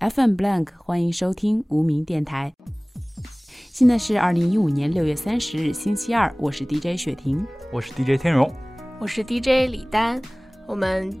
FM Blank，欢迎收听无名电台。现在是二零一五年六月三十日星期二，我是 DJ 雪婷，我是 DJ 天荣，我是 DJ 李丹。我们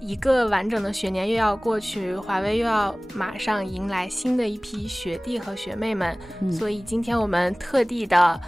一个完整的学年又要过去，华为又要马上迎来新的一批学弟和学妹们，所以今天我们特地的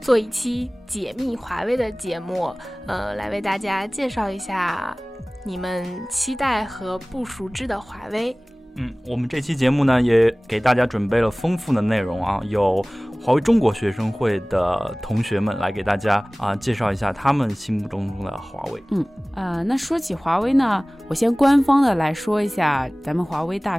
做一期解密华为的节目，呃，来为大家介绍一下你们期待和不熟知的华为。嗯，我们这期节目呢，也给大家准备了丰富的内容啊，有华为中国学生会的同学们来给大家啊介绍一下他们心目中的华为。嗯，呃，那说起华为呢，我先官方的来说一下咱们华为大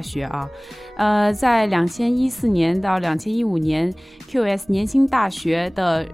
学啊，呃，在两千一四年到两千一五年 QS 年轻大学的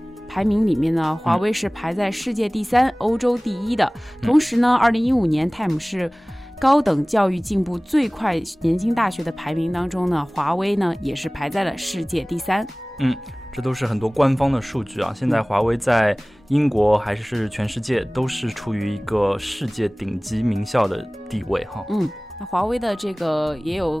排名里面呢，华为是排在世界第三、欧洲第一的。同时呢，二零一五年 Time 是。高等教育进步最快年轻大学的排名当中呢，华为呢也是排在了世界第三。嗯，这都是很多官方的数据啊。现在华为在英国还是全世界都是处于一个世界顶级名校的地位哈。嗯，那华为的这个也有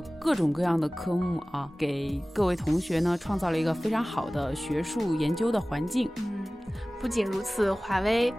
各种各样的科目啊，给各位同学呢创造了一个非常好的学术研究的环境。嗯，不仅如此，华为。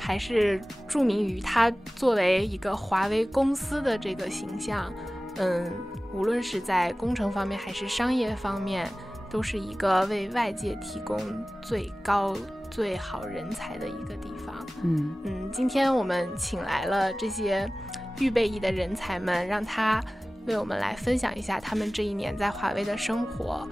还是著名于它作为一个华为公司的这个形象，嗯，无论是在工程方面还是商业方面，都是一个为外界提供最高最好人才的一个地方。嗯嗯，今天我们请来了这些预备役的人才们，让他。为我们来分享一下他们这一年在华为的生活，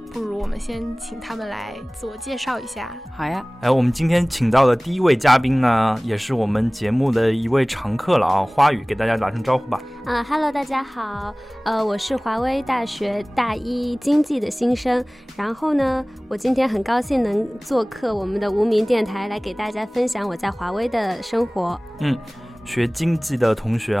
不如我们先请他们来自我介绍一下。好呀，哎，我们今天请到的第一位嘉宾呢，也是我们节目的一位常客了啊，花语给大家打声招呼吧。啊哈喽，大家好，呃，我是华为大学大一经济的新生，然后呢，我今天很高兴能做客我们的无名电台，来给大家分享我在华为的生活。嗯。学经济的同学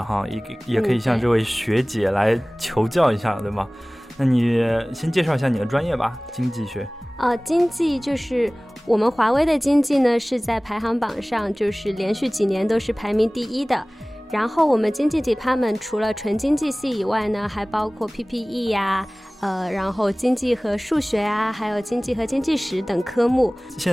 哈，也也可以向这位学姐来求教一下，对吗？那你先介绍一下你的专业吧，经济学。呃，经济就是我们华为的经济呢，是在排行榜上就是连续几年都是排名第一的。然后我们经济 department 除了纯经济系以外呢，还包括 PPE 呀，呃，然后经济和数学啊，还有经济和经济史等科目。现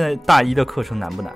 在大一的课程难不难？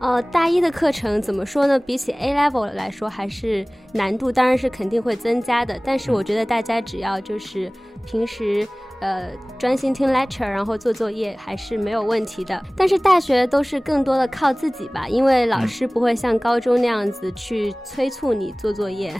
呃，大一的课程怎么说呢？比起 A level 来说，还是难度当然是肯定会增加的。但是我觉得大家只要就是平时呃专心听 lecture，然后做作业，还是没有问题的。但是大学都是更多的靠自己吧，因为老师不会像高中那样子去催促你做作业。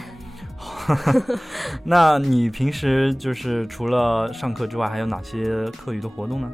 那你平时就是除了上课之外，还有哪些课余的活动呢？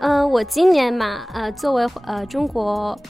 嗯，我今年嘛，呃，作为呃中国。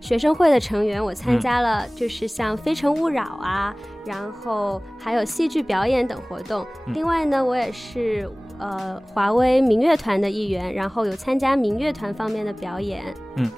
学生会的成员，我参加了，就是像《非诚勿扰》啊，然后还有戏剧表演等活动。另外呢，我也是呃华为民乐团的一员，然后有参加民乐团方面的表演。嗯，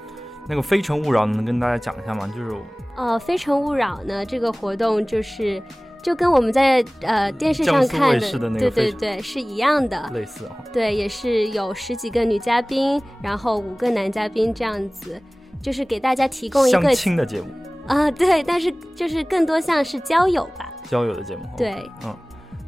那个《非诚勿扰》能跟大家讲一下吗？就是呃，《非诚勿扰》呢，这个活动就是就跟我们在呃电视上看的，对对对，是一样的，类似。对，也是有十几个女嘉宾，然后五个男嘉宾这样子。就是给大家提供一个相亲的节目啊，对，但是就是更多像是交友吧，交友的节目。对，嗯，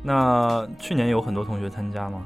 那去年有很多同学参加吗？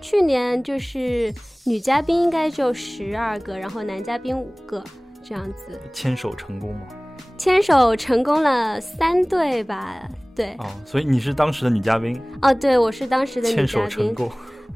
去年就是女嘉宾应该就十二个，然后男嘉宾五个这样子。牵手成功吗？牵手成功了三对吧？对。哦，所以你是当时的女嘉宾？哦，对，我是当时的女嘉宾。牵手成功。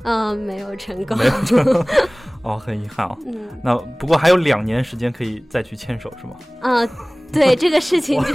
嗯，没有成功，没有成功，哦，很遗憾哦。嗯，那不过还有两年时间可以再去牵手，是吗？嗯，对，这个事情就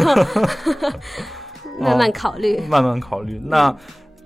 慢慢考虑，慢慢考虑。那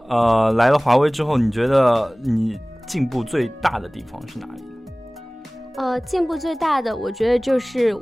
呃，来了华为之后，你觉得你进步最大的地方是哪里？呃，进步最大的，我觉得就是。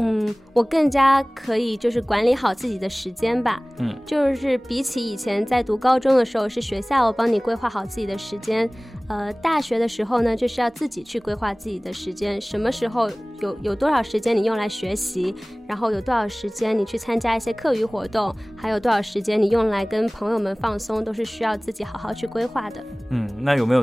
嗯，我更加可以就是管理好自己的时间吧。嗯，就是比起以前在读高中的时候，是学校帮你规划好自己的时间。呃，大学的时候呢，就是要自己去规划自己的时间，什么时候有有多少时间你用来学习，然后有多少时间你去参加一些课余活动，还有多少时间你用来跟朋友们放松，都是需要自己好好去规划的。嗯，那有没有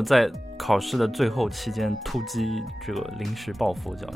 在考试的最后期间突击这个临时抱佛脚？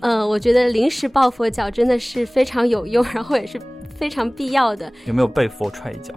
嗯，我觉得临时抱佛脚真的是非常有用，然后也是非常必要的。有没有被佛踹一脚？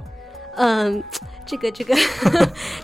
嗯，这个这个，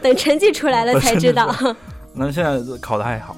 等成绩出来了才知道。那现在考的还好？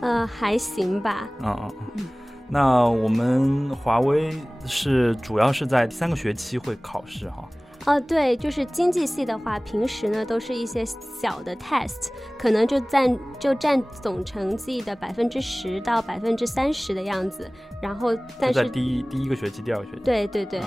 呃，还行吧。嗯嗯嗯。那我们华为是主要是在第三个学期会考试哈。哦，对，就是经济系的话，平时呢都是一些小的 test，可能就占就占总成绩的百分之十到百分之三十的样子。然后，但是在第一第一个学期、第二个学期。对对对。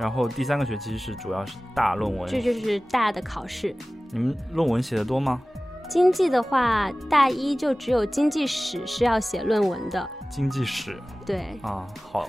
然后第三个学期是主要是大论文，这就是大的考试。你们论文写的多吗？经济的话，大一就只有经济史是要写论文的。经济史。对。啊，好，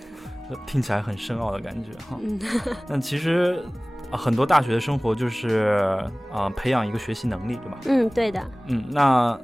听起来很深奥的感觉哈。嗯。那其实。啊，很多大学的生活就是啊，培养一个学习能力，对吧？嗯，对的。嗯，那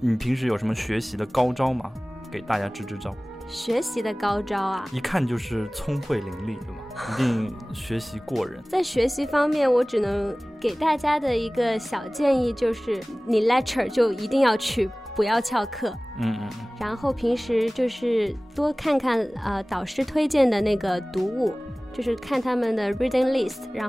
你平时有什么学习的高招吗？给大家支支招。学习的高招啊，一看就是聪慧伶俐，对吗？一定学习过人。在学习方面，我只能给大家的一个小建议就是，你 lecture 就一定要去，不要翘课。嗯嗯嗯。然后平时就是多看看呃导师推荐的那个读物。就是看他们的 reading list，然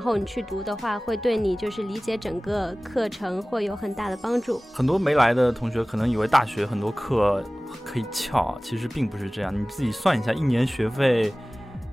后你去读的话，会对你就是理解整个课程会有很大的帮助。很多没来的同学可能以为大学很多课可以翘，其实并不是这样。你自己算一下，一年学费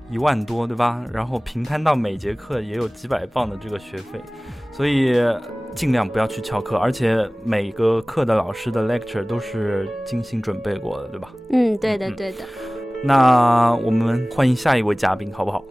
一万多，对吧？然后平摊到每节课也有几百磅的这个学费，所以尽量不要去翘课。而且每个课的老师的 lecture 都是精心准备过的，对吧？嗯，对的，对的。那我们欢迎下一位嘉宾，好不好？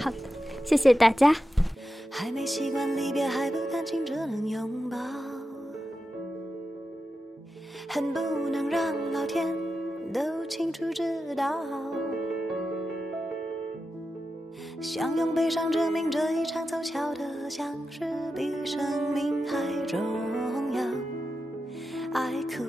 好的，谢谢大家。还没习惯离别，还不敢亲热能拥抱，恨不能让老天都清楚知道，想用悲伤证明这一场凑巧的相识比生命还重要。爱哭，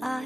爱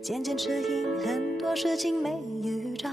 渐渐适应，很多事情没预兆，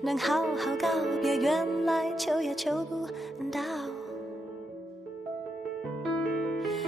能好好告别，原来求也求不到，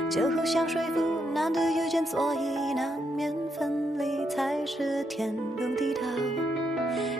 就互相说服，难得遇见，所以难免分离，才是天公地道，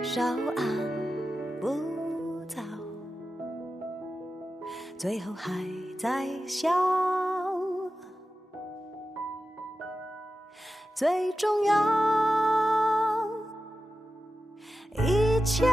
稍安勿躁，最后还在笑。最重要，一切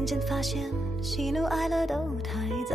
渐渐发现，喜怒哀乐都太早。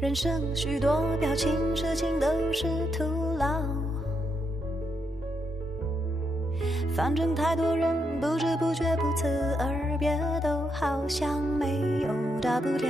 人生许多表情，事情都是徒劳。反正太多人不知不觉不辞而别，都好像没有大不了。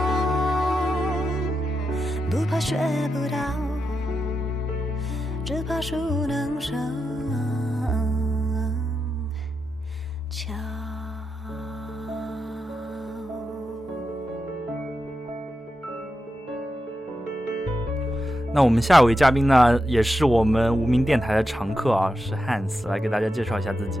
我们下一位嘉宾呢，也是我们无名电台的常客啊，是 Hans，来给大家介绍一下自己。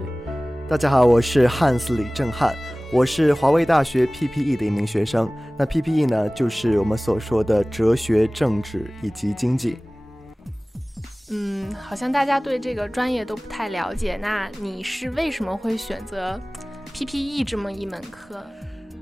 大家好，我是 Hans 李正汉，我是华威大学 PPE 的一名学生。那 PPE 呢，就是我们所说的哲学、政治以及经济。嗯，好像大家对这个专业都不太了解。那你是为什么会选择 PPE 这么一门课？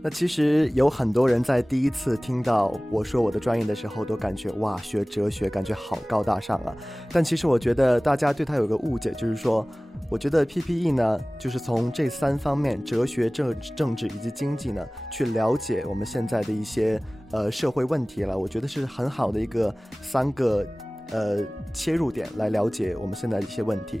那其实有很多人在第一次听到我说我的专业的时候，都感觉哇，学哲学感觉好高大上啊。但其实我觉得大家对他有个误解，就是说，我觉得 PPE 呢，就是从这三方面——哲学、政政治以及经济呢，去了解我们现在的一些呃社会问题了。我觉得是很好的一个三个。呃，切入点来了解我们现在一些问题，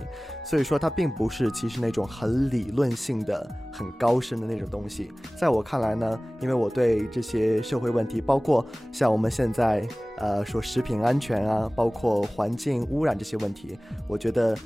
所以说它并不是其实那种很理论性的、很高深的那种东西。在我看来呢，因为我对这些社会问题，包括像我们现在呃说食品安全啊，包括环境污染这些问题，我觉得，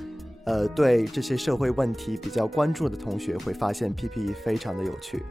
呃，对这些社会问题比较关注的同学会发现 PPE 非常的有趣。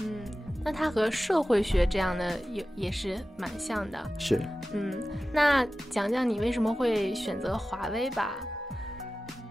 嗯，那它和社会学这样的也也是蛮像的。是，嗯，那讲讲你为什么会选择华为吧？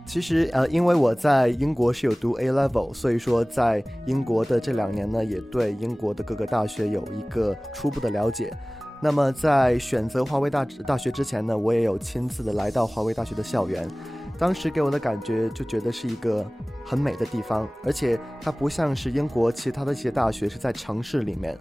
其实呃，因为我在英国是有读 A level，所以说在英国的这两年呢，也对英国的各个大学有一个初步的了解。那么在选择华为大大学之前呢，我也有亲自的来到华为大学的校园。当时给我的感觉就觉得是一个很美的地方，而且它不像是英国其他的一些大学是在城市里面。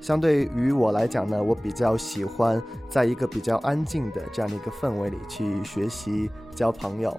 相对于我来讲呢，我比较喜欢在一个比较安静的这样的一个氛围里去学习、交朋友，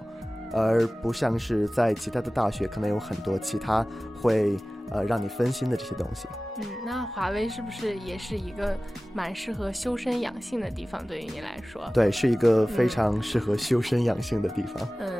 而不像是在其他的大学可能有很多其他会。呃，让你分心的这些东西。嗯，那华为是不是也是一个蛮适合修身养性的地方？对于你来说，对，是一个非常适合修身养性的地方。嗯，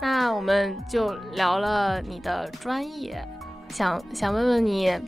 那我们就聊了你的专业，想想问问你，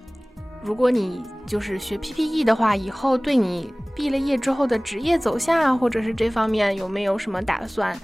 如果你就是学 PPE 的话，以后对你毕了业之后的职业走向啊，或者是这方面有没有什么打算？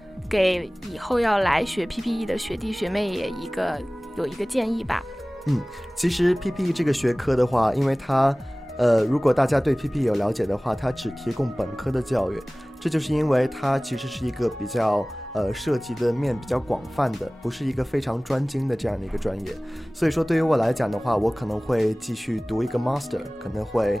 给以后要来学 PPE 的学弟学妹也一个有一个建议吧。嗯，其实 PPE 这个学科的话，因为它，呃，如果大家对 PPE 有了解的话，它只提供本科的教育，这就是因为它其实是一个比较呃涉及的面比较广泛的，不是一个非常专精的这样的一个专业。所以说，对于我来讲的话，我可能会继续读一个 Master，可能会，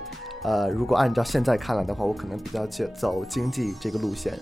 呃，如果按照现在看来的话，我可能比较走走经济这个路线。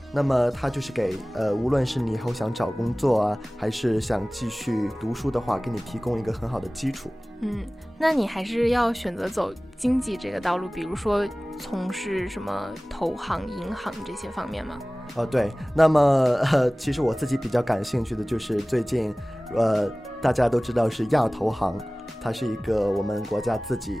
那么它就是给呃，无论是你以后想找工作啊，还是想继续读书的话，给你提供一个很好的基础。嗯，那你还是要选择走经济这个道路，比如说从事什么投行、银行这些方面吗？哦，对。那么呃，其实我自己比较感兴趣的就是最近，呃，大家都知道是亚投行，它是一个我们国家自己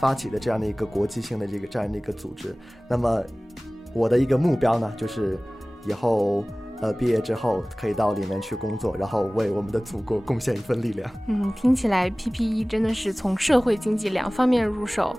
发起的这样的一个国际性的这个这样的一个组织。那么我的一个目标呢，就是。以后，呃，毕业之后可以到里面去工作，然后为我们的祖国贡献一份力量。嗯，听起来 PPE 真的是从社会经济两方面入手，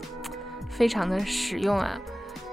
非常的实用啊。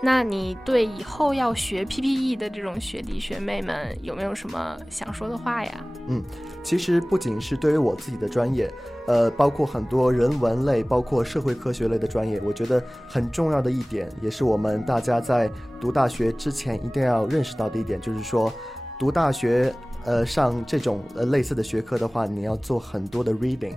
那你对以后要学 PPE 的这种学弟学妹们有没有什么想说的话呀？嗯，其实不仅是对于我自己的专业，呃，包括很多人文类、包括社会科学类的专业，我觉得很重要的一点，也是我们大家在读大学之前一定要认识到的一点，就是说，读大学，呃，上这种呃类似的学科的话，你要做很多的 reading。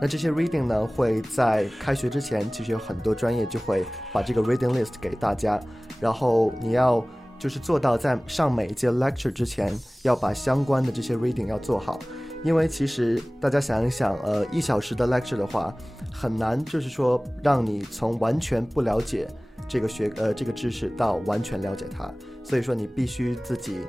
那这些 reading 呢，会在开学之前，其实有很多专业就会把这个 reading list 给大家，然后你要就是做到在上每一节 lecture 之前，要把相关的这些 reading 要做好，因为其实大家想一想，呃，一小时的 lecture 的话，很难就是说让你从完全不了解这个学呃这个知识到完全了解它，所以说你必须自己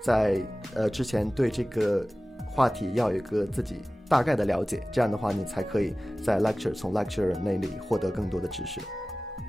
在呃之前对这个话题要有一个自己。大概的了解，这样的话你才可以在 lecture 从 lecturer 那里获得更多的知识。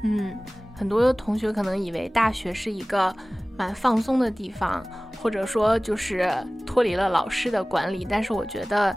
嗯，很多同学可能以为大学是一个蛮放松的地方，或者说就是脱离了老师的管理。但是我觉得，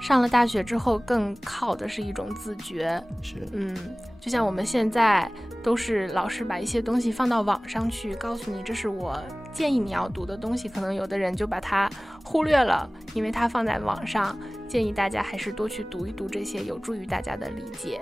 上了大学之后，更靠的是一种自觉。是，嗯，就像我们现在都是老师把一些东西放到网上去，告诉你这是我建议你要读的东西，可能有的人就把它忽略了，因为它放在网上。建议大家还是多去读一读这些，有助于大家的理解。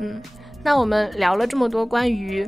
嗯，那我们聊了这么多关于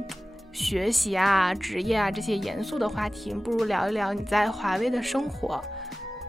学习啊、职业啊这些严肃的话题，不如聊一聊你在华为的生活。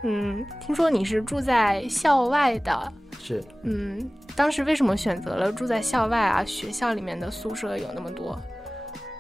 嗯，听说你是住在校外的，是，嗯，当时为什么选择了住在校外啊？学校里面的宿舍有那么多，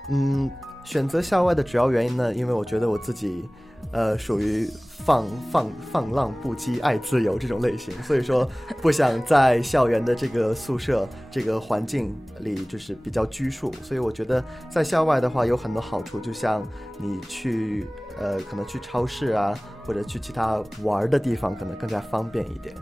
嗯，选择校外的主要原因呢，因为我觉得我自己，呃，属于放放放浪不羁、爱自由这种类型，所以说不想在校园的这个宿舍这个环境里就是比较拘束，所以我觉得在校外的话有很多好处，就像你去。呃，可能去超市啊，或者去其他玩的地方，可能更加方便一点。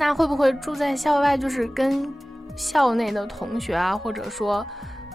那会不会住在校外，就是跟校内的同学啊，或者说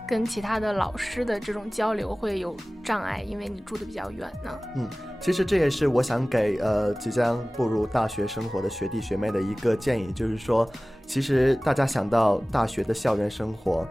跟其他的老师的这种交流会有障碍？因为你住的比较远呢？嗯，其实这也是我想给呃即将步入大学生活的学弟学妹的一个建议，就是说，其实大家想到大学的校园生活。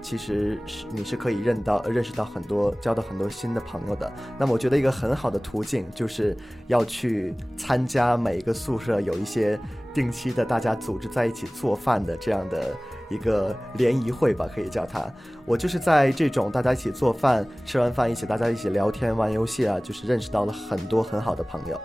其实是你是可以认到认识到很多交到很多新的朋友的。那么我觉得一个很好的途径就是要去参加每一个宿舍有一些定期的大家组织在一起做饭的这样的一个联谊会吧，可以叫它。我就是在这种大家一起做饭，吃完饭一起大家一起聊天玩游戏啊，就是认识到了很多很好的朋友。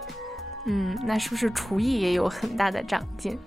嗯，那是不是厨艺也有很大的长进？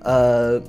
呃。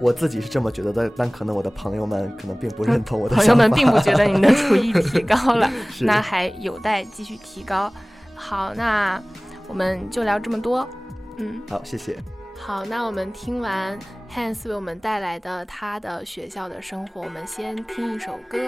我自己是这么觉得的，但可能我的朋友们可能并不认同我的 朋友们并不觉得你的厨艺提 高了，那还有待继续提高。好，那我们就聊这么多。嗯，好，谢谢。好，那我们听完 Hans 为我们带来的他的学校的生活，我们先听一首歌，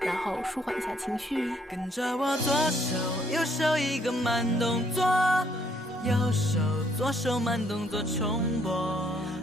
然后舒缓一下情绪。跟着我左手右手一个慢动作，右手左手慢动作重播。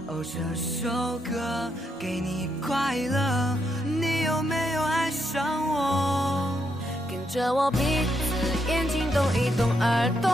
哦，这首歌给你快乐，你有没有爱上我？跟着我鼻子眼睛动一动耳朵，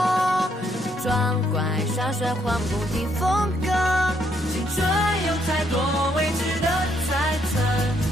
装乖耍帅换不停风格。青春有太多未知的猜测，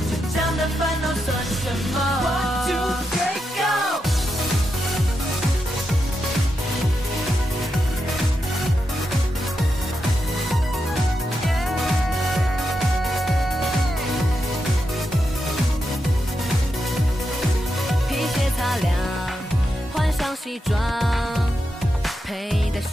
成长的烦恼算什么？西装，佩戴上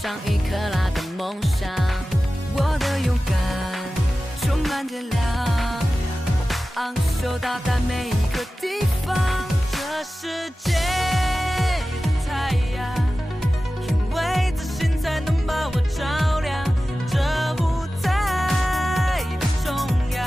上一克拉的梦想。我的勇敢充满电量，昂首到达每一个地方。这世界的太阳，因为自信才能把我照亮。这舞台的中央，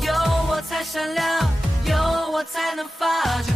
有我才闪亮，有我才能发着光。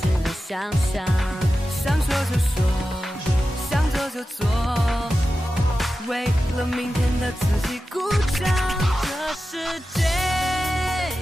只能想象，想说就说，想做就做，为了明天的自己鼓掌。这世界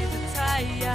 的太阳，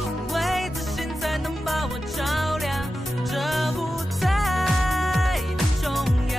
因为自信才能把我照亮。这舞台的中央，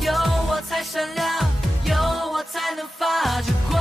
有我才闪亮，有我才能发着光。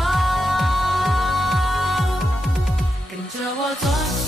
跟着我左。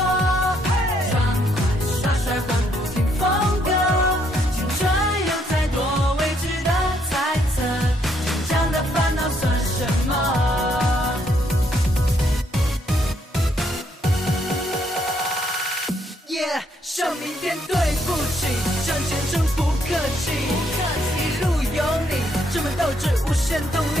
志无限动力。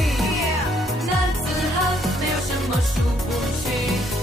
男子汉没有什么输不起，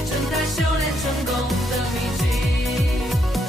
正在修炼成功的秘籍。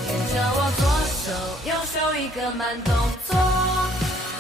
跟着我左手右手一个慢动作，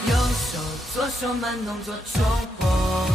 右手左手慢动作重播。哦，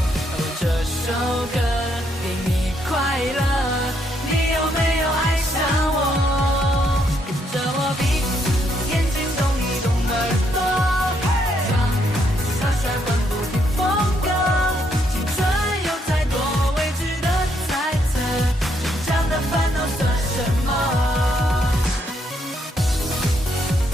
这首歌给你快乐，你有没有爱上我？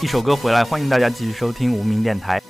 一首歌回来，欢迎大家继续收听无名电台。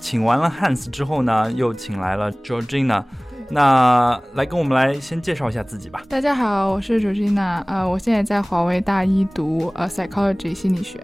请完了 Hans 之后呢，又请来了 Georgina，那来跟我们来先介绍一下自己吧。大家好，我是 Georgina，呃，我现在在华为大一读呃 psychology 心理学。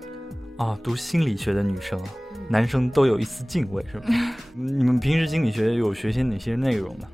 啊，读心理学的女生啊，男生都有一丝敬畏，是吧？你们平时心理学有学些哪些内容呢？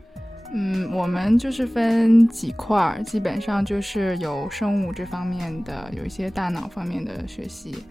嗯，我们就是分几块儿，基本上就是有生物这方面的，有一些大脑方面的学习，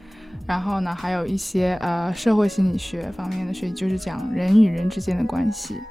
然后呢，还有一些呃社会心理学方面的学习，就是讲人与人之间的关系，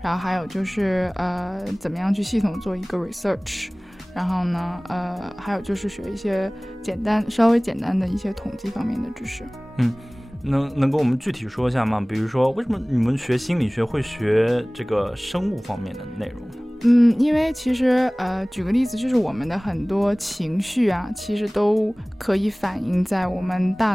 然后还有就是呃怎么样去系统做一个 research，然后呢，呃，还有就是学一些简单、稍微简单的一些统计方面的知识。嗯能能跟我们具体说一下吗？比如说，为什么你们学心理学会学这个生物方面的内容呢？嗯，因为其实呃，举个例子，就是我们的很多情绪啊，其实都可以反映在我们大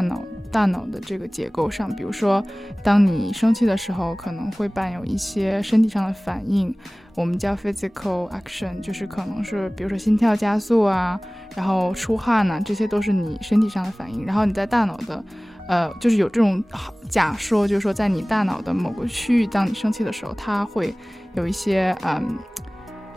脑大脑的这个结构上。比如说，当你生气的时候，可能会伴有一些身体上的反应，我们叫 physical action，就是可能是比如说心跳加速啊，然后出汗呐、这些都是你身体上的反应。然后你在大脑的呃，就是有这种假说，就是说在你大脑的某个区域，当你生气的时候，它会有一些嗯。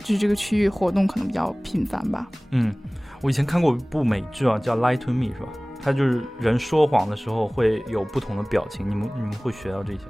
就是这个区域活动可能比较频繁吧。嗯，我以前看过一部美剧啊，叫《Lie to Me》，是吧？它就是人说谎的时候会有不同的表情，你们你们会学到这些？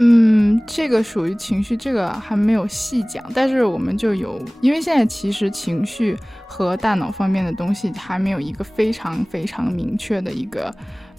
嗯，这个属于情绪，这个还没有细讲，但是我们就有，因为现在其实情绪和大脑方面的东西还没有一个非常非常明确的一个，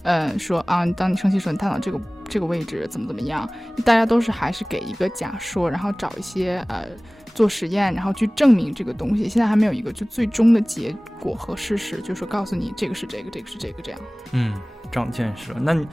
呃，说啊，当你生气的时候，你大脑这个这个位置怎么怎么样，大家都是还是给一个假说，然后找一些呃做实验，然后去证明这个东西，现在还没有一个就最终的结果和事实，就是说告诉你这个是这个，这个是这个这样。嗯，长见识了。那你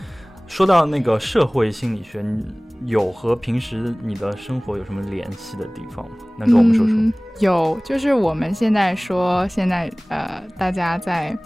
说到那个社会心理学，你有和平时你的生活有什么联系的地方吗？能跟我们说说？嗯、有，就是我们现在说，现在呃，大家在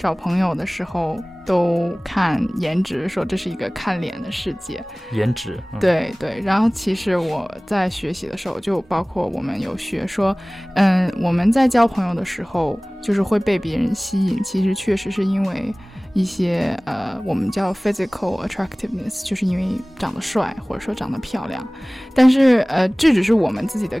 找朋友的时候都看颜值，说这是一个看脸的世界。颜值，嗯、对对。然后其实我在学习的时候，就包括我们有学说，嗯，我们在交朋友的时候，就是会被别人吸引，其实确实是因为。一些呃，我们叫 physical attractiveness，就是因为长得帅或者说长得漂亮，但是呃，这只是我们自己的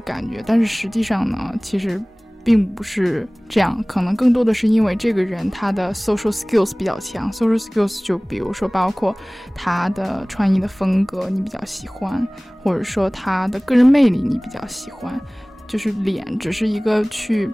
感觉，但是实际上呢，其实并不是这样，可能更多的是因为这个人他的 social skills 比较强，social skills 就比如说包括他的穿衣的风格你比较喜欢，或者说他的个人魅力你比较喜欢，就是脸只是一个去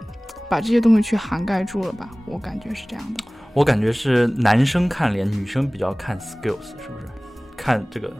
把这些东西去涵盖住了吧，我感觉是这样的。我感觉是男生看脸，女生比较看 skills，是不是？看这个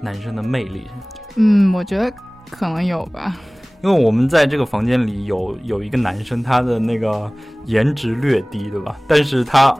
男生的魅力。嗯，我觉得可能有吧。因为我们在这个房间里有有一个男生，他的那个颜值略低，对吧？但是他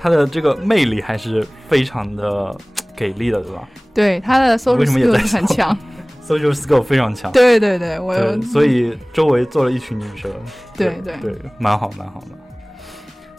他的这个魅力还是非常的给力的，对吧？对，他的 social skills 很强，social skill 非常强。对对对，我对，所以周围坐了一群女生。对对对，蛮好蛮好的。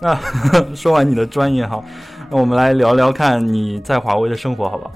那 说完你的专业哈，那我们来聊聊看你在华为的生活，好不好？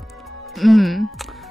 嗯，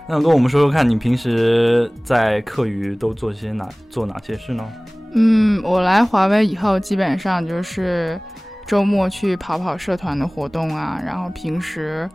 那跟我们说说看你平时在课余都做些哪做哪些事呢？嗯，我来华为以后，基本上就是周末去跑跑社团的活动啊，然后平时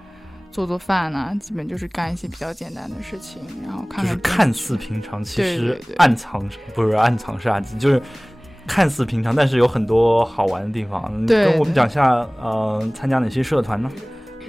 做做饭啊，基本就是干一些比较简单的事情，然后看就是看似平常，其实暗藏不是暗藏杀机，就是。看似平常，但是有很多好玩的地方。你对跟我们讲一下，呃，参加哪些社团呢？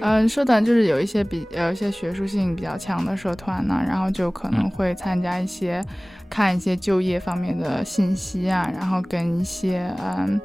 嗯，社团就是有一些比有一些学术性比较强的社团呢，然后就可能会参加一些看一些就业方面的信息啊，然后跟一些嗯，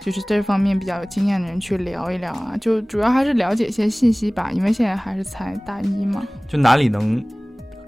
就是这方面比较有经验的人去聊一聊啊，就主要还是了解一些信息吧，因为现在还是才大一嘛。就哪里能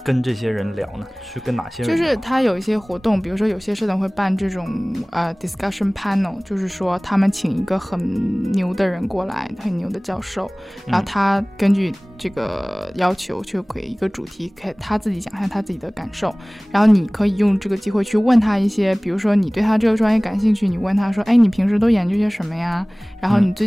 跟这些人聊呢？去跟哪些人？就是他有一些活动，比如说有些社团会办这种呃 discussion panel，就是说他们请一个很牛的人过来，很牛的教授，然后嗯他根据这个要求去给一个主题，给他自己讲一下他自己的感受，然后你可以用这个机会去问他一些，比如说你对他这个专业感兴趣，你问他说，哎，你平时都研究些什么呀？然后嗯你最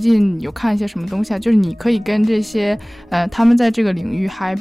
近有看一些什么东西啊？就是你可以跟这些呃他们在这个领域还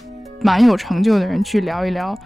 蛮有成就的人去聊一聊。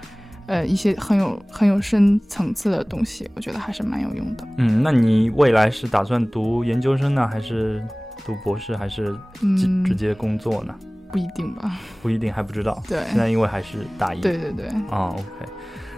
呃，一些很有很有深层次的东西，我觉得还是蛮有用的。嗯，那你未来是打算读研究生呢，还是读博士，还是直嗯直接工作呢？不一定吧？不一定，还不知道。对现在因为还是大一。对对对，啊，OK。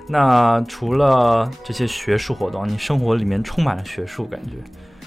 那除了这些学术活动，你生活里面充满了学术，感觉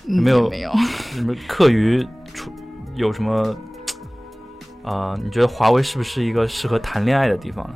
嗯有没有没有？什么课余出有什么？呃，你觉得华为是不是一个适合谈恋爱的地方呢？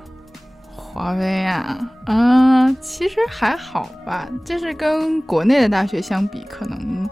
华为啊，啊、其实还好吧，就是跟国内的大学相比，可能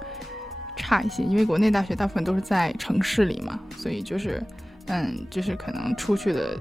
差一些，因为国内大学大部分都是在城市里嘛，所以就是，嗯，就是可能出去的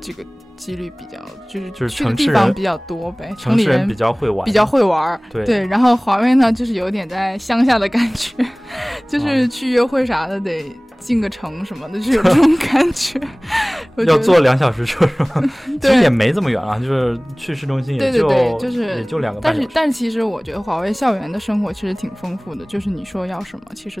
这个几率比较，就是就是去的城市人地方比较多呗，城里人比较会玩，比较会玩儿，对。对，然后华为呢，就是有点在乡下的感觉，就是哦去约会啥的得进个城什么的，就有这种感觉。觉要坐两小时车是吗？其实也没这么远啊，就是去市中心也对对就对就是也就两个半小时。但是但是其实我觉得华为校园的生活其实挺丰富的，就是你说要什么其实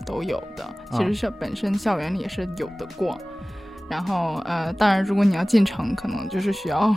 都有的，啊其实是本身校园里也是有的逛。然后呃，当然如果你要进城，可能就是需要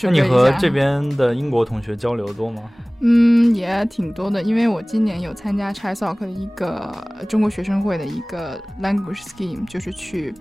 那你和这边的英国同学交流多吗？嗯，也挺多的，因为我今年有参加 ChiSoc 的一个呃中国学生会的一个 language scheme，就是去，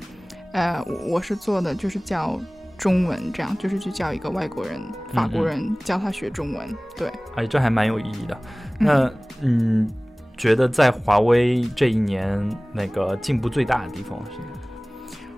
呃，我我是做的就是教中文，这样就是去教一个外国人、法国人，教他学中文。对，哎，这还蛮有意义的。嗯那嗯，觉得在华为这一年那个进步最大的地方是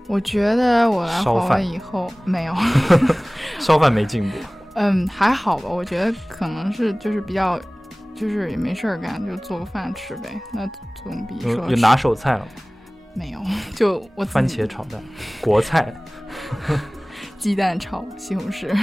我觉得我来华烧饭为以后没有，烧饭没进步，嗯，还好吧。我觉得可能是就是比较，就是也没事儿干，就做个饭吃呗。那总比说有有拿手菜了吗？没有，就我番茄炒蛋，国菜。鸡蛋炒西红柿。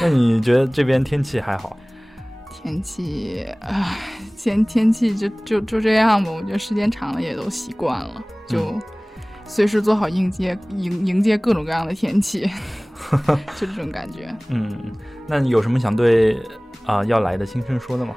那你觉得这边天气还好？天气，唉，天天气就就就这样吧。我觉得时间长了也都习惯了，就随时做好迎接迎迎接各种各样的天气，就这种感觉。嗯，那你有什么想对啊、要来的新生说的吗？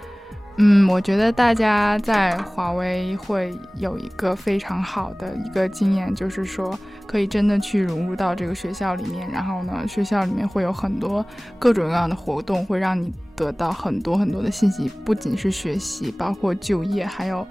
嗯，我觉得大家在华为会有一个非常好的一个经验，就是说可以真的去融入到这个学校里面，然后呢，学校里面会有很多各种各样的活动，会让你得到很多很多的信息，不仅是学习，包括就业，还有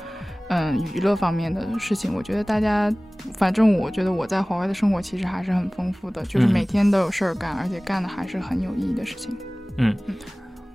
嗯娱乐方面的事情。我觉得大家，反正我觉得我在华为的生活其实还是很丰富的，就是嗯每天都有事儿干，而且干的还是很有意义的事情。嗯，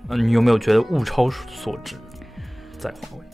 嗯你有没有觉得物超所值？在华为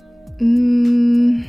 嗯，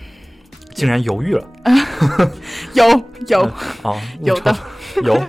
竟然犹豫了 有有。啊？有的有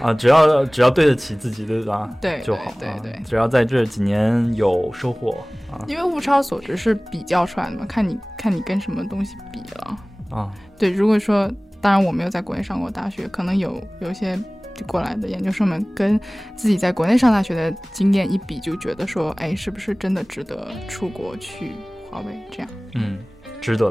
啊，只要只要对得起自己，对吧？对就好。对对只要在这几年有收获啊因为物超所值是比较出来的嘛，看你看你跟什么东西比了。啊，对，如果说，当然我没有在国内上过大学，可能有有些过来的研究生们跟自己在国内上大学的经验一比，就觉得说，哎，是不是真的值得出国去华为这样？嗯，值得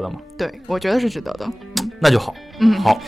的吗，对，我觉得是值得的。那就好。嗯，好，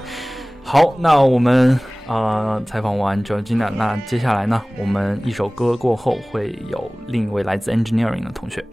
好，那我们呃采访完 Georgina，那接下来呢，我们一首歌过后会有另一位来自 Engineering 的同学。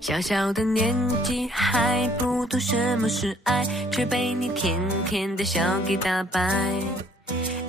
小小的年纪还不懂什么是爱，却被你甜甜的笑给打败。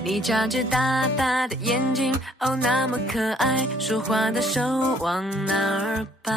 你眨着大大的眼睛，哦，那么可爱，说话的手往哪儿摆？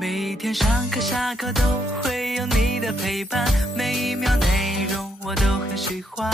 每天上课下课都会有你的陪伴，每一秒内容我都很喜欢。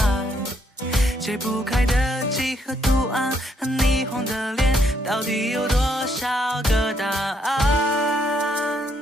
解不开的几何图案和霓虹的脸，到底有多少个答案？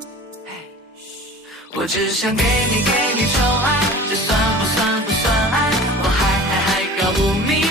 我只想给你给你宠爱，这算不算不算爱？我还还还搞不明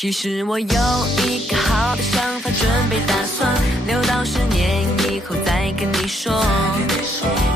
其实我有一个好的想法，准备打算留到十年以后再跟你说。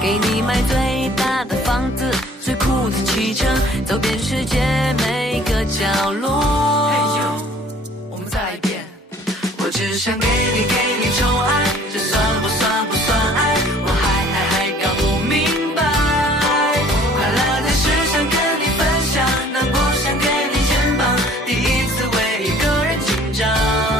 给你买最大的房子，最酷的汽车，走遍世界每个角落。我们再一遍。我只想给你给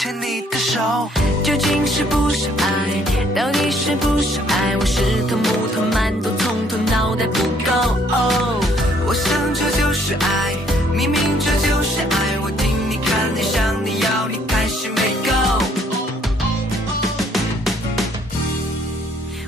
牵你的手。究竟是不是爱？到底是不是爱？我是头木头馒头，葱头脑袋不够。哦，我想这就是爱，明明这就是爱。我听你看你想你要你开心没够。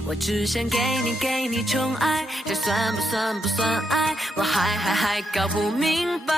我只想给你给你宠爱，这算不算不算爱？我还还还搞不明白。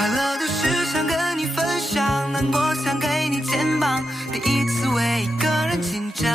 快乐的事想跟你分享，难过想给你肩膀，第一次为一个人紧张。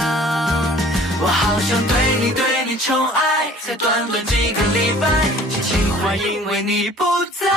我好想对你对你宠爱，才短短几个礼拜，心情坏因为你不在。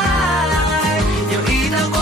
有一道光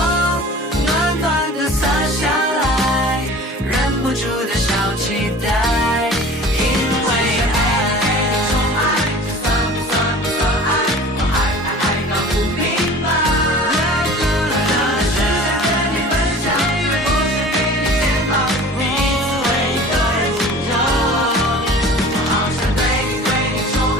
暖暖的洒下来，忍不住的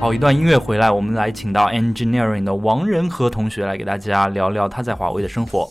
好，一段音乐回来，我们来请到 Engineering 的王仁和同学来给大家聊聊他在华为的生活。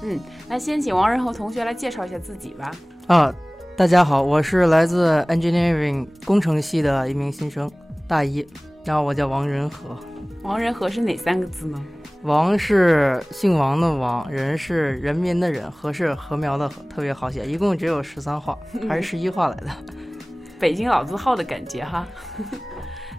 嗯，那先请王仁和同学来介绍一下自己吧。啊，大家好，我是来自 Engineering 工程系的一名新生，大一，然后我叫王仁和。王仁和是哪三个字呢？王是姓王的王，仁是人民的人，和是禾苗的禾，特别好写，一共只有十三画，还是十一画来的。北京老字号的感觉哈。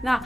那，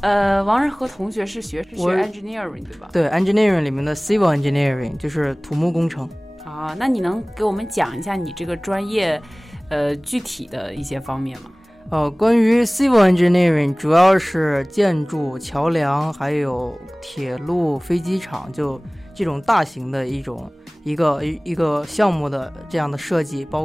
呃，王仁和同学是学是学 engineering 对吧？对，Engineering 里面的 Civil Engineering 就是土木工程。啊，那你能给我们讲一下你这个专业，呃，具体的一些方面吗？呃，关于 Civil Engineering，主要是建筑、桥梁，还有铁路、飞机场，就这种大型的一种一个一一个项目的这样的设计，包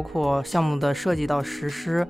括项目的设计到实施，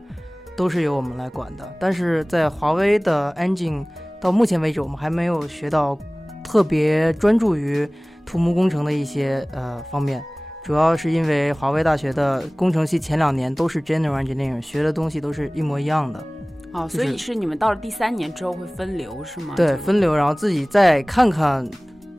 都是由我们来管的。但是在华为的 Engine 到目前为止，我们还没有学到特别专注于土木工程的一些呃方面。主要是因为华为大学的工程系前两年都是 General Engineering，学的东西都是一模一样的。哦，所以是你们到了第三年之后会分流是吗？对，分流，然后自己再看看，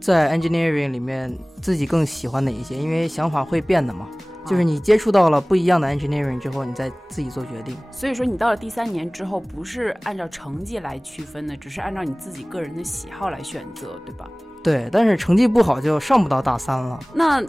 在 Engineering 里面自己更喜欢哪一些，因为想法会变的嘛。就是啊你接触到了不一样的 Engineering 之后，你再自己做决定。所以说你到了第三年之后，不是按照成绩来区分的，只是按照你自己个人的喜好来选择，对吧？对，但是成绩不好就上不到大三了。那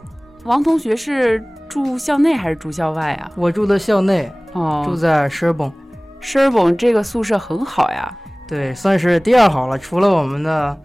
王同学是住校内还是住校外啊？我住的校内，哦，住在 Sherborne。Sherborne 这个宿舍很好呀。对，算是第二好了，除了我们的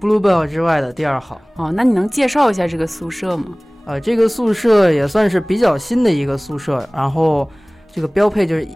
Bluebell 之外的第二好。哦，那你能介绍一下这个宿舍吗？呃，这个宿舍也算是比较新的一个宿舍，然后这个标配就是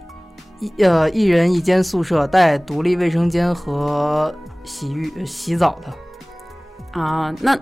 一呃一人一间宿舍，带独立卫生间和洗浴洗澡的。啊，那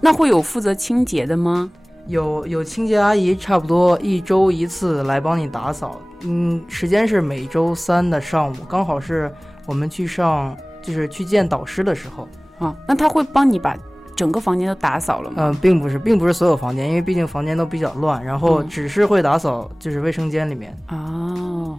那会有负责清洁的吗？有有清洁阿姨，差不多一周一次来帮你打扫。嗯，时间是每周三的上午，刚好是我们去上就是去见导师的时候。啊，那他会帮你把整个房间都打扫了吗？嗯、并不是，并不是所有房间，因为毕竟房间都比较乱，然后嗯只是会打扫就是卫生间里面。哦，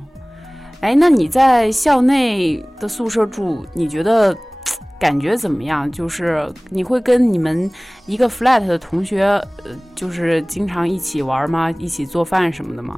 哎，那你在校内的宿舍住，你觉得 感觉怎么样？就是你会跟你们一个 flat 的同学，呃，就是经常一起玩吗？一起做饭什么的吗？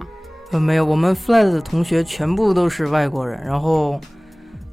呃，没有，我们 flat 的同学全部都是外国人，然后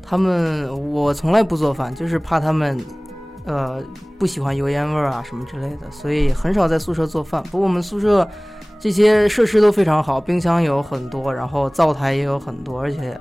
他们我从来不做饭，就是怕他们呃不喜欢油烟味儿啊什么之类的，所以很少在宿舍做饭。不过我们宿舍这些设施都非常好，冰箱有很多，然后灶台也有很多，而且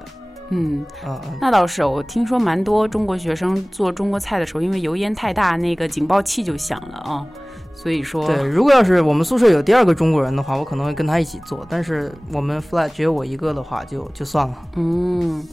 嗯，嗯嗯那倒是，我听说蛮多中国学生做中国菜的时候，因为油烟太大，那个警报器就响了啊。所以说，对，如果要是我们宿舍有第二个中国人的话，我可能会跟他一起做，但是我们 flat 只有我一个的话就就算了。嗯，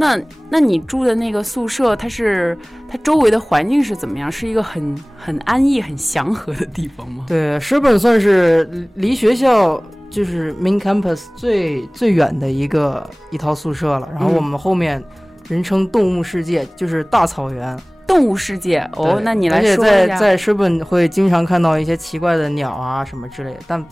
那那你住的那个宿舍，它是它周围的环境是怎么样？是一个很很安逸、很祥和的地方吗？对，石本算是离学校就是 main campus 最最远的一个一套宿舍了。然后嗯我们后面人称动物世界，就是大草原。动物世界哦，那你来说一下。在在石本会经常看到一些奇怪的鸟啊什么之类的，但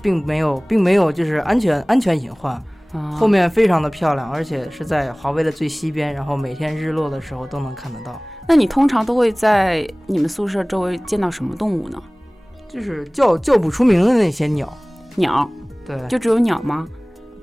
并没有并没有就是安全安全隐患。啊后面非常的漂亮，而且是在华为的最西边，然后每天日落的时候都能看得到。那你通常都会在你们宿舍周围见到什么动物呢？就是叫叫不出名的那些鸟，鸟，对，就只有鸟吗？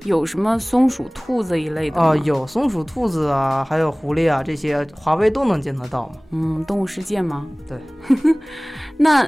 有什么松鼠、兔子一类的吗？哦、有松鼠、兔子啊，还有狐狸啊，这些华为都能见得到嘛。嗯，动物世界吗？对。那，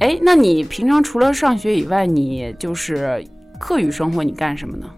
哎，那你平常除了上学以外，你就是课余生活你干什么呢？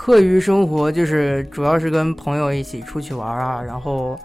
课余生活就是主要是跟朋友一起出去玩啊，然后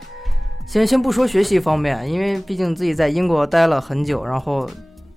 先先不说学习方面，因为毕竟自己在英国待了很久，然后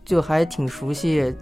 就还挺熟悉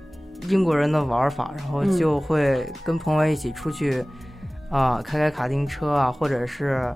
英国人的玩法，然后嗯就会跟朋友一起出去啊、开开卡丁车啊，或者是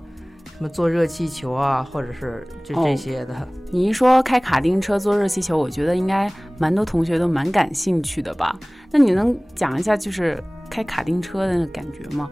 什么坐热气球啊，或者是就这哦些的。你一说开卡丁车、坐热气球，我觉得应该蛮多同学都蛮感兴趣的吧？那你能讲一下就是开卡丁车的那个感觉吗？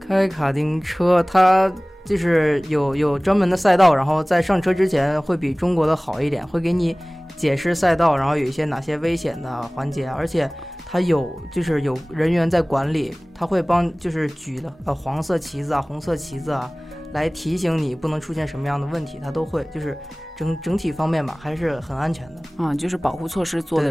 开卡丁车，它就是有有专门的赛道，然后在上车之前会比中国的好一点，会给你解释赛道，然后有一些哪些危险的环节，而且它有就是有人员在管理，他会帮就是举的呃黄色旗子啊、红色旗子啊，来提醒你不能出现什么样的问题，他都会就是整整体方面吧，还是很安全的。啊、就是保护措施做的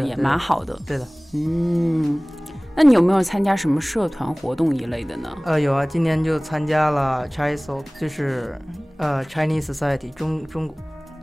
也蛮好的。对的，嗯，那你有没有参加什么社团活动一类的呢？呃，有啊，今年就参加了 Chinese，就是呃 Chinese Society 中中国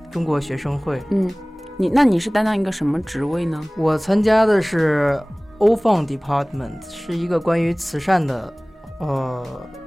中国学生会。嗯，你那你是担当一个什么职位呢？我参加的是 O Fund Department，是一个关于慈善的呃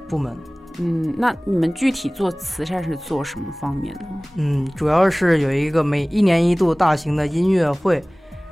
部门。嗯，那你们具体做慈善是做什么方面的呢？嗯，主要是有一个每一年一度大型的音乐会，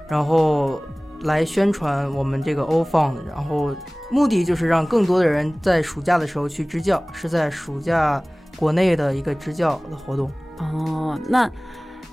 然后来宣传我们这个 O Fund，然后目的就是让更多的人在暑假的时候去支教，是在暑假国内的一个支教的活动。哦，那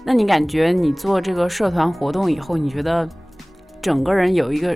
那你感觉你做这个社团活动以后，你觉得整个人有一个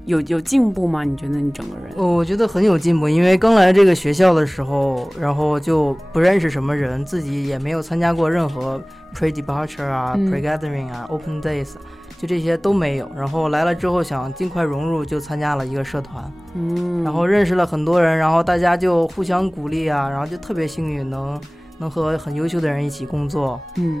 有有进步吗？你觉得你整个人？呃我觉得很有进步，因为刚来这个学校的时候，然后就不认识什么人，自己也没有参加过任何 pre departure 啊、嗯 pre gathering 啊、open days，就这些都没有。然后来了之后想尽快融入，就参加了一个社团，嗯，然后认识了很多人，然后大家就互相鼓励啊，然后就特别幸运能能和很优秀的人一起工作，嗯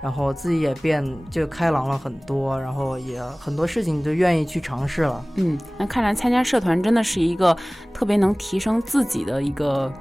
然后自己也变就开朗了很多，然后也很多事情就愿意去尝试了。嗯，那看来参加社团真的是一个特别能提升自己的一个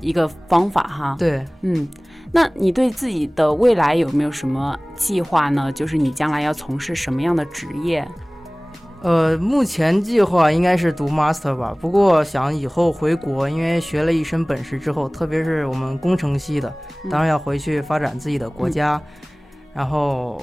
一个方法哈。对，嗯，那你对自己的未来有没有什么计划呢？就是你将来要从事什么样的职业？呃，目前计划应该是读 master 吧，不过想以后回国，因为学了一身本事之后，特别是我们工程系的，当然要回去发展自己的国家，然后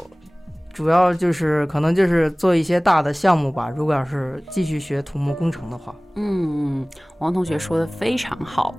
主要就是可能就是做一些大的项目吧。如果要是继续学土木工程的话，嗯，王同学说的非常好。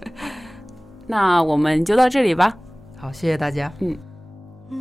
那我们就到这里吧。好，谢谢大家。嗯。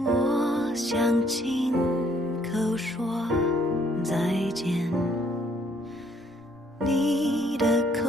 我想亲口说再见，你的口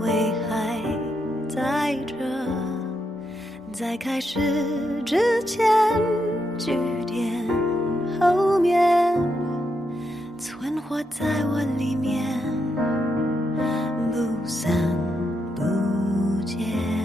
味还在这，在开始之前，句点后面存活在我里面，不散不见。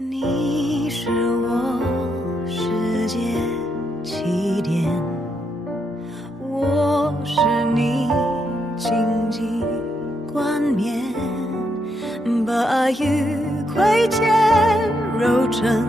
你是我世界起点，我是你荆棘冠冕，把爱与亏欠揉成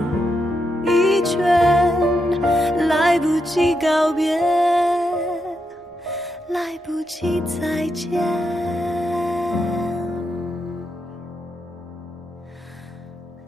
一圈，来不及告别，来不及再见。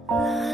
啦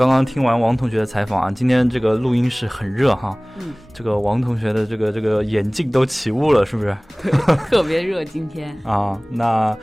刚刚听完王同学的采访啊，今天这个录音室很热哈，嗯，这个王同学的这个这个眼镜都起雾了，是不是？特别热今天。啊，那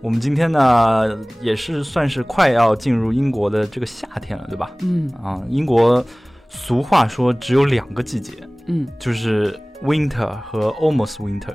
我们今天呢，也是算是快要进入英国的这个夏天了，对吧？嗯啊，英国俗话说只有两个季节，嗯，就是 winter 和 almost winter，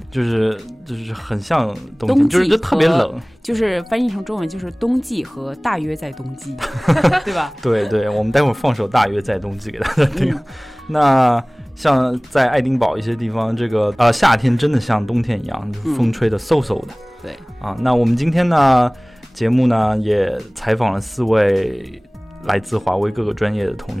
就是就是很像冬天，就是就特别冷。就是翻译成中文就是冬季和大约在冬季，对吧？对对，我们待会儿放首《大约在冬季》给大家听。嗯那像在爱丁堡一些地方，这个呃夏天真的像冬天一样，就是风吹的嗖嗖的。对啊，那我们今天呢节目呢也采访了四位来自华为各个专业的同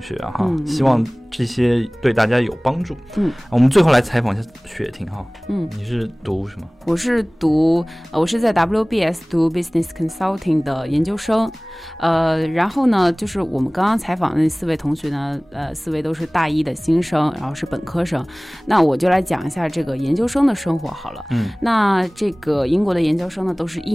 学哈，希望这些对大家有帮助。嗯，我们最后来采访一下雪婷哈，嗯，你是读什么？我是读，呃我是在 WBS 读 Business Consulting 的研究生，呃，然后呢，就是我们刚刚采访的那四位同学呢，呃，四位都是大一的新生，然后是本科生，那我就来讲一下这个研究生的生活好了。嗯，那这个英国的研究生呢，都是一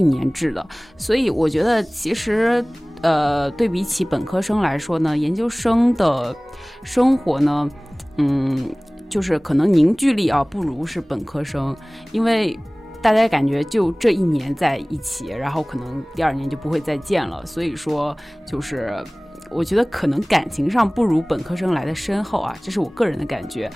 年制的，所以我觉得其实。呃，对比起本科生来说呢，研究生的生活呢，嗯，就是可能凝聚力啊不如是本科生，因为大家感觉就这一年在一起，然后可能第二年就不会再见了，所以说就是我觉得可能感情上不如本科生来的深厚啊，这是我个人的感觉。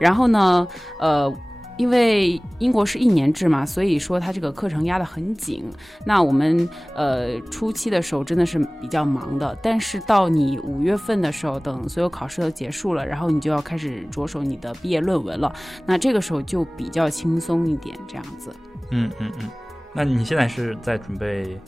然后呢，呃。因为英国是一年制嘛，所以说它这个课程压得很紧。那我们呃初期的时候真的是比较忙的，但是到你五月份的时候，等所有考试都结束了，然后你就要开始着手你的毕业论文了。那这个时候就比较轻松一点，这样子。嗯嗯嗯。那你现在是在准备？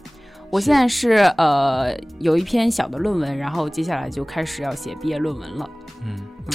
我现在是呃有一篇小的论文，然后接下来就开始要写毕业论文了。嗯嗯。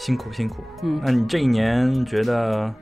辛苦辛苦，嗯，那你这一年觉得，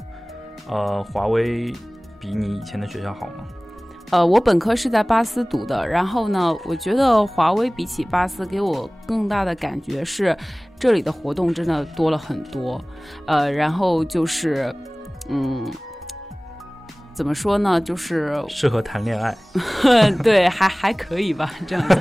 呃，华为比你以前的学校好吗？呃，我本科是在巴斯读的，然后呢，我觉得华为比起巴斯给我更大的感觉是，这里的活动真的多了很多，呃，然后就是，嗯，怎么说呢，就是适合谈恋爱，对，还还可以吧，这样子，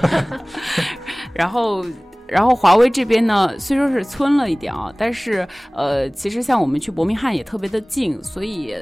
然后。然后华为这边呢，虽说是村了一点啊，但是呃，其实像我们去伯明翰也特别的近，所以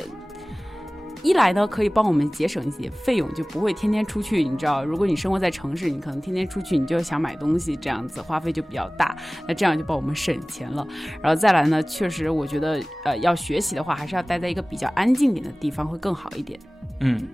一来呢可以帮我们节省一些费用，就不会天天出去。你知道，如果你生活在城市，你可能天天出去，你就想买东西，这样子花费就比较大。那这样就帮我们省钱了。然后再来呢，确实我觉得呃，要学习的话，还是要待在一个比较安静点的地方会更好一点。嗯。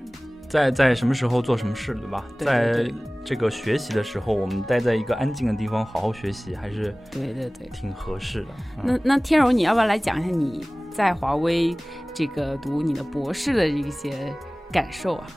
在在什么时候做什么事，对吧？在这个学习的时候，我们待在一个安静的地方好好学习，还是对对对，挺合适的。那那天柔，你要不要来讲一下你在华为这个读你的博士的一些感受啊？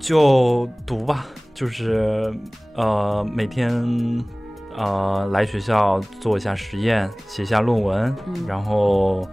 就读吧，就是呃每天呃来学校做一下实验，写一下论文，然后。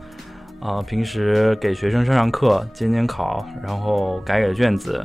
啊，平时给学生上上课、监监考，然后改改卷子，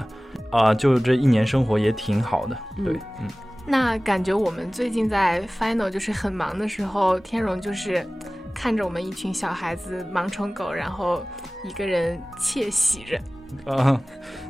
啊，就这一年生活也挺好的。对，嗯。那感觉我们最近在 final 就是很忙的时候，天荣就是看着我们一群小孩子忙成狗，然后一个人窃喜着。啊，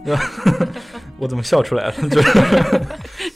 我怎么笑出来了？就 是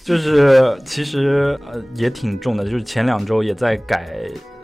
就是，其实呃也挺重的，就是前两周也在改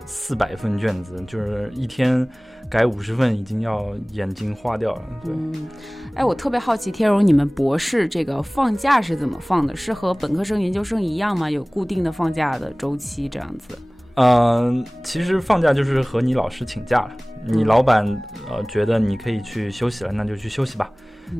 四百份卷子，就是一天。改五十份已经要眼睛花掉了。嗯，哎，我特别好奇，天荣，你们博士这个放假是怎么放的？是和本科生、研究生一样吗？有固定的放假的周期这样子？嗯，其实放假就是和你老师请假了。你老板呃觉得你可以去休息了，那就去休息吧。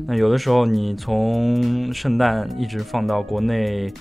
那有的时候你从圣诞一直放到国内，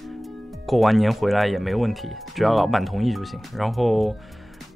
过完年回来也没问题，只要老板同意就行。然后。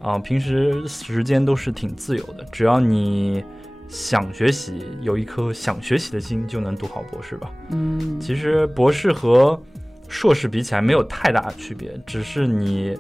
啊，平时时间都是挺自由的，只要你想学习，有一颗想学习的心，就能读好博士吧。嗯，其实博士和硕士比起来没有太大的区别，只是你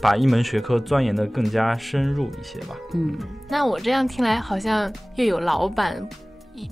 把一门学科钻研的更加深入一些吧。嗯，那我这样听来，好像又有老板，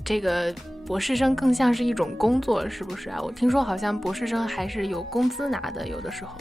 这个博士生更像是一种工作，是不是啊？我听说好像博士生还是有工资拿的，有的时候。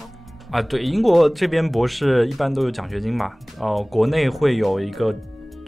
啊，对，英国这边博士一般都有奖学金嘛。呃，国内会有一个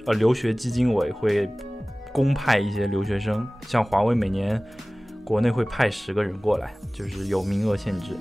呃留学基金委会公派一些留学生，像华为每年国内会派十个人过来，就是有名额限制。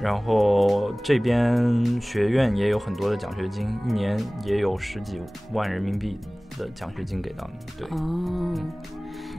然后这边学院也有很多的奖学金，一年也有十几万人民币的奖学金给到你。对，哦，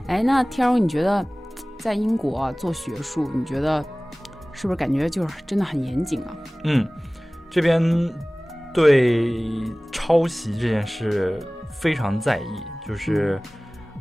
哎，那天柔，你觉得在英国做学术，你觉得？是不是感觉就是真的很严谨啊？嗯，这边对抄袭这件事非常在意，就是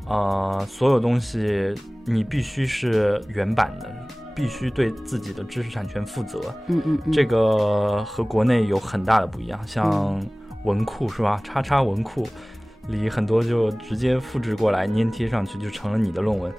啊，所有东西你必须是原版的，必须对自己的知识产权负责。嗯嗯，这个和国内有很大的不一样，像文库是吧？叉叉文库里很多就直接复制过来粘贴上去，就成了你的论文。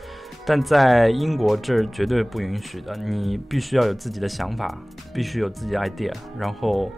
但在英国这儿绝对不允许的，你必须要有自己的想法，必须有自己的 idea，然后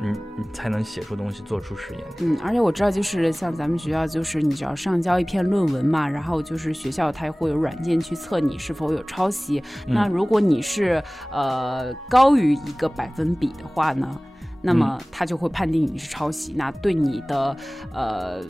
你你才能写出东西，做出实验。嗯，而且我知道，就是像咱们学校，就是你只要上交一篇论文嘛，然后就是学校它会有软件去测你是否有抄袭。嗯那如果你是呃高于一个百分比的话呢，那么它就会判定你是抄袭，那对你的呃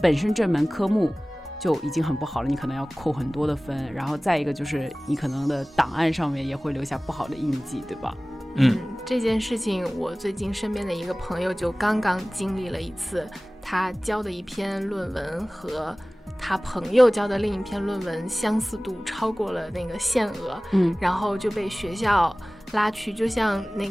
本身这门科目。就已经很不好了，你可能要扣很多的分，然后再一个就是你可能的档案上面也会留下不好的印记，对吧？嗯这件事情我最近身边的一个朋友就刚刚经历了一次，他交的一篇论文和他朋友交的另一篇论文相似度超过了那个限额，嗯然后就被学校拉去，就像那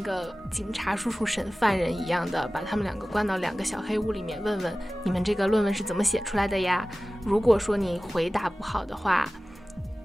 个警察叔叔审犯人一样的，把他们两个关到两个小黑屋里面，问问你们这个论文是怎么写出来的呀？如果说你回答不好的话，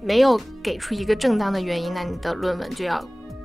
没有给出一个正当的原因，那你的论文就要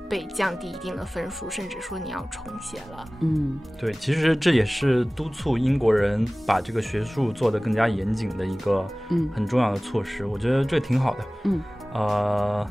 被降低一定的分数，甚至说你要重写了。嗯对，其实这也是督促英国人把这个学术做得更加严谨的一个嗯很重要的措施。我觉得这挺好的。嗯，呃，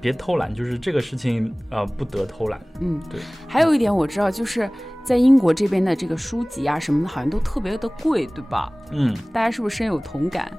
别偷懒，就是这个事情呃不得偷懒。嗯，对。还有一点我知道，就是在英国这边的这个书籍啊什么的，好像都特别的贵，对吧？嗯，大家是不是深有同感？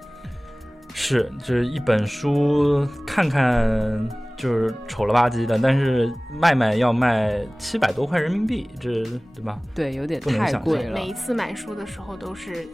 是，就是一本书看看就是丑了吧唧的，但是卖卖要卖七百多块人民币，这对吧？对，有点太贵了每。一次买书的时候都是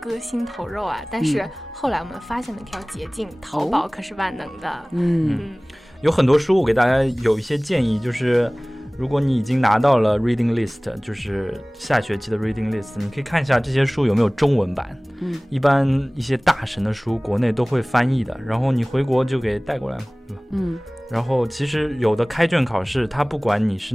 割心头肉啊！但是嗯后来我们发现了一条捷径，淘宝可是万能的。嗯嗯，有很多书，我给大家有一些建议，就是如果你已经拿到了 reading list，就是下学期的 reading list，你可以看一下这些书有没有中文版。嗯一般一些大神的书，国内都会翻译的，然后你回国就给带过来嘛，对吧？嗯然后其实有的开卷考试，它不管你是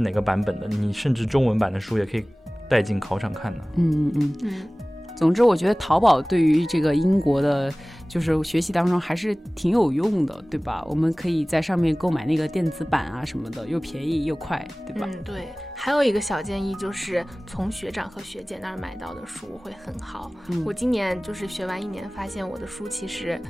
哪个版本的，你甚至中文版的书也可以带进考场看的。嗯嗯。嗯，总之，我觉得淘宝对于这个英国的，就是学习当中还是挺有用的，对吧？我们可以在上面购买那个电子版啊什么的，又便宜又快，对吧？嗯，对。还有一个小建议就是从学长和学姐那儿买到的书会很好。嗯我今年就是学完一年，发现我的书其实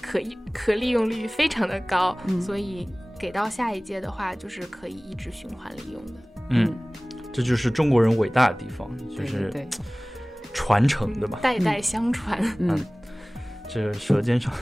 可以可利用率非常的高，嗯所以给到下一届的话，就是可以一直循环利用的。嗯，这就是中国人伟大的地方，就是对对对，传承，对吧？代代相传。嗯这舌尖上，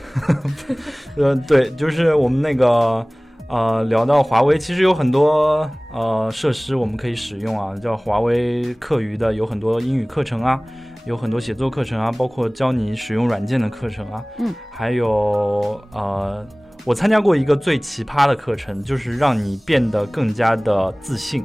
呃，对，就是我们那个呃，聊到华为，其实有很多呃设施我们可以使用啊，叫华为课余的，有很多英语课程啊，有很多写作课程啊，包括教你使用软件的课程啊，嗯，还有呃，我参加过一个最奇葩的课程，就是让你变得更加的自信，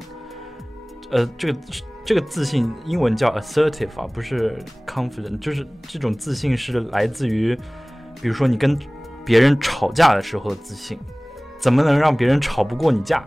呃，这个。这个自信英文叫 assertive 啊，不是 confident，就是这种自信是来自于，比如说你跟别人吵架的时候的自信，怎么能让别人吵不过你架？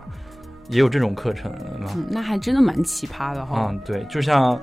也有这种课程啊。嗯，那还真的蛮奇葩的哈。嗯，对，就像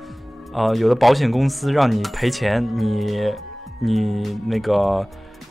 呃，有的保险公司让你赔钱，你你那个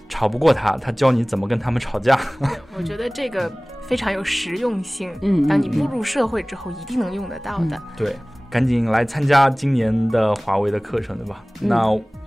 吵不过他，他教你怎么跟他们吵架。我觉得这个非常有实用性。嗯，当你嗯步入社会之后，一定能用得到的。对，赶紧来参加今年的华为的课程，对吧？嗯那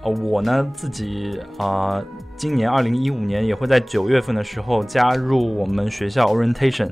呃，我呢自己啊、呃今年二零一五年也会在九月份的时候加入我们学校 orientation，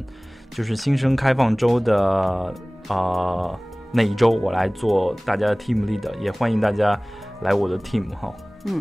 就是新生开放周的啊、呃那一周，我来做大家的 team leader，也欢迎大家来我的 team 哈。嗯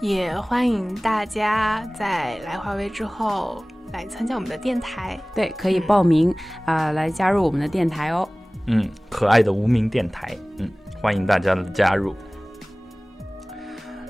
也欢迎大家在来华为之后来参加我们的电台。对，可以嗯报名啊、来加入我们的电台哦。嗯，可爱的无名电台，嗯，欢迎大家的加入。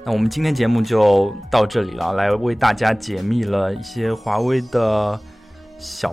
那我们今天节目就到这里了，来为大家解密了一些华为的小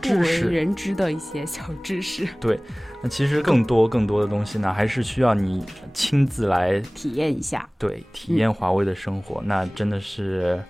不为知识。人知的一些小知识，对那其实更多更多的东西呢，还是需要你亲自来 体验一下。对体验华为的生活，那真的是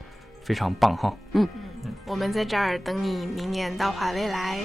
非常棒哈。嗯嗯我们在这儿等你明年到华为来。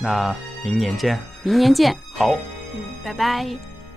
那明年见，明年见。好。嗯，拜拜。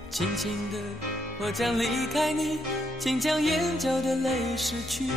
轻轻的，我将离开你，请将眼角的泪拭去。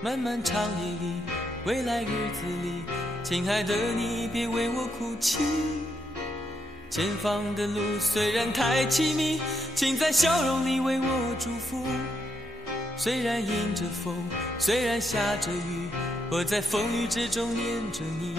漫漫长夜里，未来日子里，亲爱的你别为我哭泣。前方的路虽然太凄迷，请在笑容里为我祝福。虽然迎着风，虽然下着雨，我在风雨之中念着你。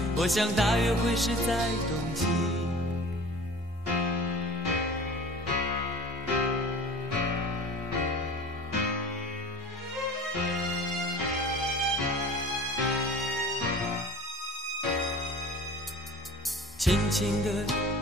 我想大约会是在冬季。轻轻的，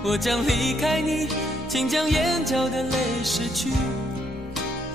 我将离开你，请将眼角的泪拭去。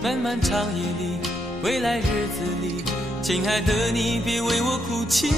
漫漫长夜里，未来日子里，亲爱的你别为我哭泣。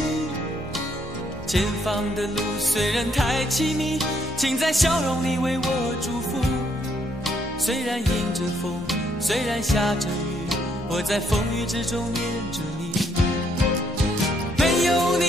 前方的路虽然太凄迷，请在笑容里为我祝福。虽然迎着风，虽然下着雨，我在风雨之中念着你。没有你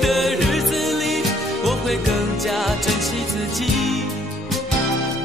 的日子里，我会更加珍惜自己。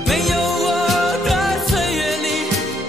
没有我的岁月里，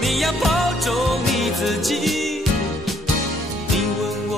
你要保重你自己。你问我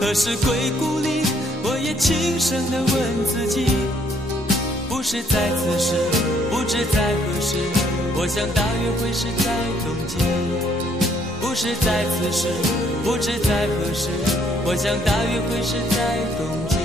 何时归故里，也轻声地问自己，不是在此时，不知在何时，我想大约会是在冬季。不是在此时，不知在何时，我想大约会是在冬季。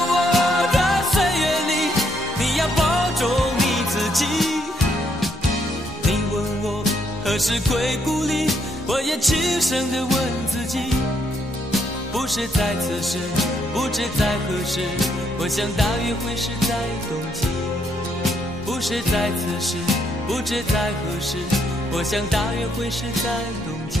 会是在冬季。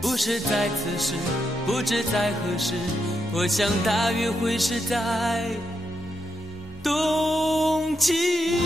不是在此时，不知在何时，我想大约会是在冬季。